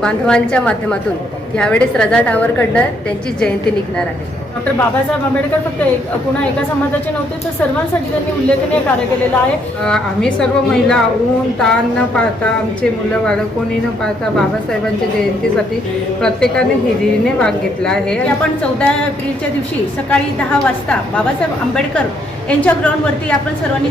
बांधवांच्या माध्यमातून. यावेळेस रजा टावरकडनं त्यांची जयंती निघणार आहे. डॉक्टर बाबासाहेब आंबेडकर फक्त एक पुन्हा एका समाजाचे नव्हते तर सर्वांसाठी त्यांनी उल्लेखनीय कार्य केलेलं आहे. आम्ही सर्व महिला ऊन ताण न पाहता आमचे मुलं बाळं कोणी न पाहता बाबासाहेबांच्या जयंतीसाठी प्रत्येकाने हिरिरीने भाग घेतला आहे. की आपण चौदा एप्रिलच्या दिवशी सकाळी दहा वाजता बाबासाहेब आंबेडकर यांच्या ग्राउंडवरती आपण सर्वांनी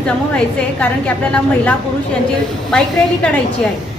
जमा व्हायचे आहे कारण की आपल्याला महिला पुरुष यांची बाईक रॅली काढायची आहे.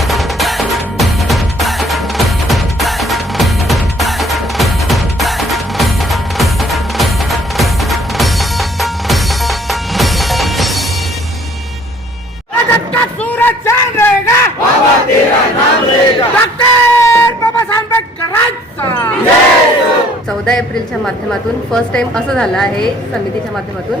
चौदा एप्रिलच्या माध्यमातून फर्स्ट टाइम असं झालं आहे समितीच्या माध्यमातून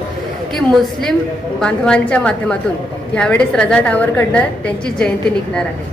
की मुस्लिम बांधवांच्या माध्यमातून यावेळेस रजा टावरकडनं त्यांची जयंती निघणार आहे.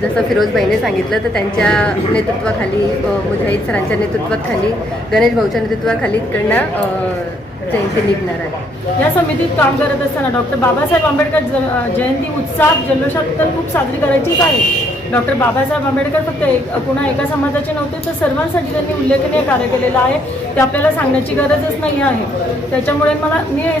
जसं फिरोजबाईने सांगितलं तर त्यांच्या नेतृत्वाखाली मुजाहिद सरांच्या नेतृत्वाखाली गणेश भाऊच्या नेतृत्वाखाली इकडनं जयंती निघणार आहे. या समितीत काम करत असताना डॉक्टर बाबासाहेब आंबेडकर ज- जयंती उत्साह जल्लोषात तर खूप साजरी करायचीच आहे. डॉक्टर बाबासाहेब आंबेडकर फक्त एक पुन्हा एका समाजाचे नव्हते तर सर्वांसाठी त्यांनी उल्लेखनीय कार्य केलेलं आहे. ते आपल्याला सांगण्याची गरजच नाही आहे. त्याच्यामुळे मला मी हे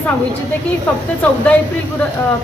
सांगू इच्छिते की फक्त चौदा एप्रिल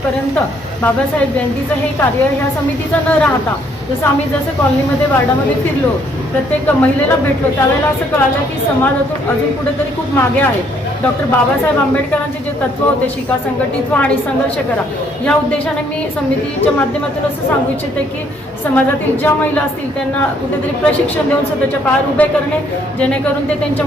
पर्यंत बाबासाहेब जयंतीचं हे कार्य ह्या समितीचं न राहता जसं आम्ही जसं कॉलनीमध्ये वार्डामध्ये फिरलो प्रत्येक महिलेला भेटलो त्यावेळेला असं कळालं की समाजातून अजून कुठेतरी खूप मागे आहे. डॉक्टर बाबासाहेब आंबेडकरांचे जे तत्व होते शिका संघटित आणि संघर्ष करा या उद्देशाने मी समितीच्या माध्यमातून असं सांगू इच्छिते की समाजातील ज्या महिला असतील त्यांना कुठेतरी प्रशिक्षण देऊन स्वतःच्या पायावर उभे करणे जेणेकरून ते त्यांच्या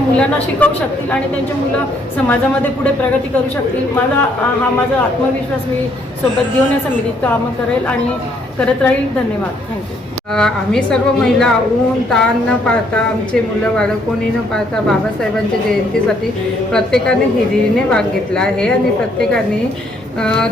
मुलांना शिकवू शकतील आणि त्यांच्या मुलं समाजामध्ये पुढे प्रगती करू शकतील. मला हा माझा आत्मविश्वास मी सोबत घेऊन या समितीत कामं करेल आणि करत राहील. धन्यवाद. थँक्यू आम्ही सर्व महिला ऊन ताण न पाहता आमचे मुलं बाळं कोणी न पाहता बाबासाहेबांच्या जयंतीसाठी प्रत्येकाने हिरीने भाग घेतला आहे आणि प्रत्येकाने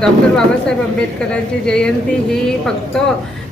डॉक्टर बाबासाहेब आंबेडकरांची जयंती ही फक्त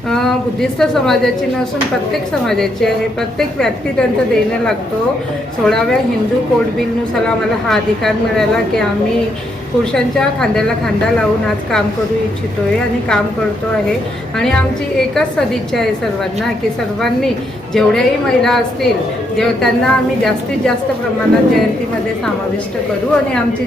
बुद्धिस्ट समाजाची नसून प्रत्येक समाजाची आहे. प्रत्येक व्यक्ती त्यांचा देणं लागतो. सोळाव्या हिंदू कोड बिलनुसार आम्हाला हा अधिकार मिळाला की आम्ही पुरुषांच्या खांद्याला खांदा लावून आज काम करू इच्छितो आहे आणि काम करतो आहे. आणि आमची एकच सदिच्छा आहे सर्वांना की सर्वांनी जेवढ्याही महिला असतील जेव त्यांना आम्ही जास्तीत जास्त प्रमाणात जयंतीमध्ये समाविष्ट करू आणि आमची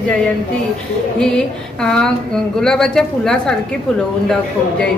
जयंती ही गुलाबाच्या फुलासारखी फुलवून दाखवू. जय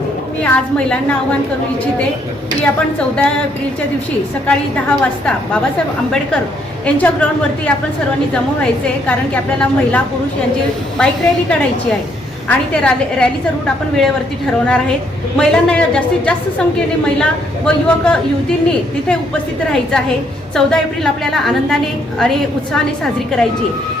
मी आज महिलांना आवाहन करू इच्छिते की आपण चौदा एप्रिलच्या दिवशी सकाळी दहा वाजता बाबासाहेब आंबेडकर यांच्या ग्राउंडवरती आपण सर्वांनी जमा व्हायचे आहे कारण की आपल्याला महिला पुरुष यांची बाईक रॅली काढायची आहे. आणि ते रॅली रॅलीचा रूट आपण वेळेवरती ठरवणार आहेत. महिलांना जास्तीत जास्त संख्येने महिला व युवक युवतींनी तिथे उपस्थित राहायचं आहे. चौदा एप्रिल आपल्याला आनंदाने आणि उत्साहाने साजरी करायची आहे.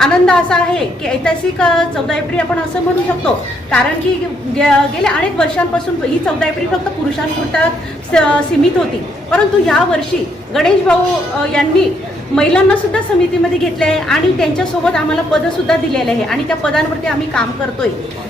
आनंद असा आहे की ऐतिहासिक चौदा एप्रिल आपण असं म्हणू शकतो. कारण की गे- गेल्या अनेक वर्षांपासून ही चौदा एप्रिल फक्त पुरुषांपुरता स- सीमित होती. परंतु या वर्षी गणेश भाऊ यांनी महिलांना सुद्धा समितीमध्ये घेतले आहे आणि त्यांच्यासोबत आम्हाला पदंसुद्धा दिलेले आहे. आणि त्या पदांवरती आम्ही काम करतोय.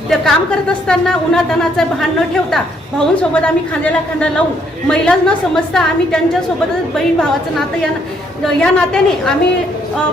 ते काम करत असताना उन्हातानाचं भान न ठेवता भाऊंसोबत आम्ही खांद्याला खांदा लावून महिला न समजता आम्ही त्यांच्यासोबतच बहीण भावाचं नातं या या नात्याने आम्ही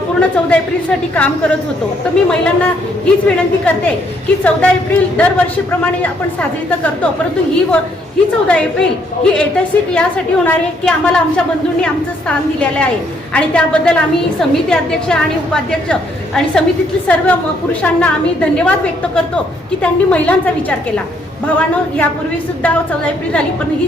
पूर्ण चौदा एप्रिलसाठी काम करत होतो. तर मी महिलांना हीच विनंती करते की चौदा एप्रिल दरवर्षीप्रमाणे आपण साजरी तर करतो परंतु ही व ही चौदा एप्रिल ही ऐतिहासिक यासाठी होणार आहे की आम्हाला आमच्या बंधूंनी आमचं स्थान दिलेलं आहे. आणि त्याबद्दल आम्ही समिती अध्यक्ष आणि उपाध्यक्ष आणि समितीतील सर्व म- पुरुषांना आम्ही धन्यवाद व्यक्त करतो की त्यांनी महिलांचा विचार केला. भावानं यापूर्वी सुद्धा चौदा एप्रिल झाली पण ही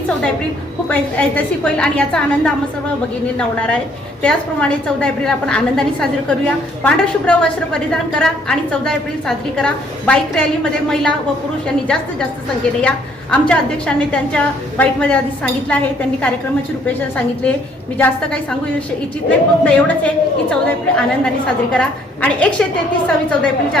चौदा एप्रिल खूप ऐतिहासिक होईल आणि याचा आनंद आम्हा सर्व भगिनींना होणार आहे त्याचप्रमाणे चौदा एप्रिल आपण आनंदाने साजरी करूया. पांढरशुभ्र वस्त्र परिधान करा आणि चौदा एप्रिल साजरी करा. बाईक रॅलीमध्ये महिला व पुरुष यांनी जास्तीत जास्त संख्येने या. आमच्या अध्यक्षांनी त्यांच्या बाईकमध्ये आधी सांगितलं आहे. त्यांनी कार्यक्रमाची रूपरेषा सांगितले. मी जास्त काही सांगू इच्छित नाही. फक्त एवढंच आहे की चौदा एप्रिल आनंदाने साजरी करा. आणि एकशे तेहतीस सव्वी चौदा एप्रिलच्या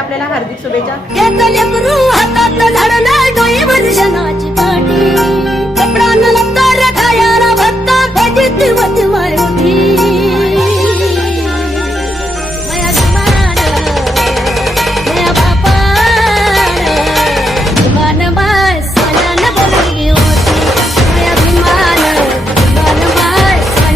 आपल्याला हार्दिक शुभेच्छा.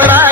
ಮಗಳ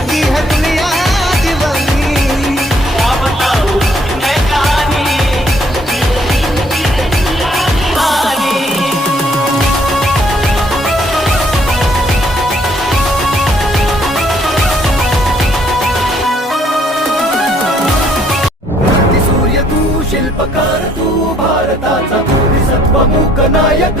मूक नायक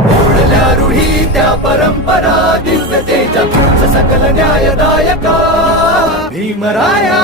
ओढल्या रुढी त्या परंपरा दिव्य तेजा सकल न्यायदायक. भीमराया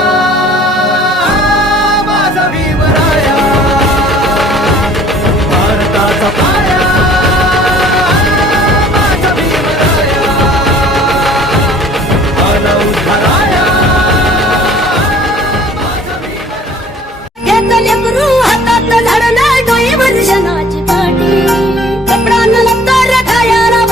माझा भीमराया. भारताचा पाया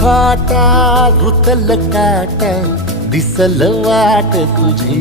फाटा घुतल काट दिसल वाट तुझी.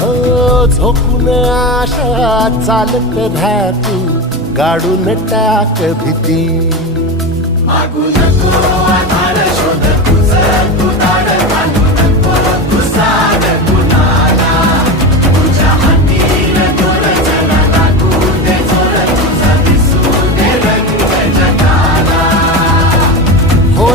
हो झोपून आशा चालत धातू गाडून टाक भीती. मागू नको.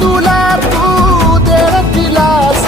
तुला तू दे दिलास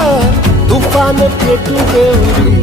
तुफान पेटू देवरी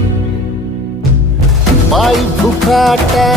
बाई भुकाटा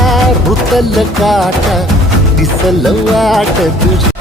रुतल काटा दिसल वाट तुझी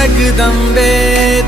जगदंबे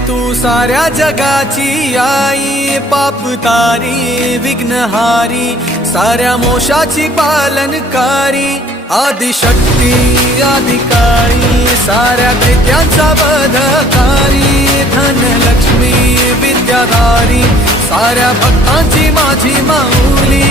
तू सारा जगा ची आई, पाप तारी विघ्नहारी साऱ्या मोशाची पालनकारी आदिशक्ती आदिकारी साऱ्या कृत्यांचा बधकारी धनलक्ष्मी विद्याधारी साऱ्या भक्तांची माझी माऊली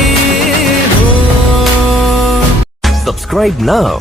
Subscribe now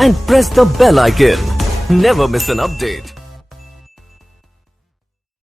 and press the bell icon. Never miss an update.